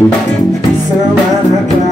Someone I got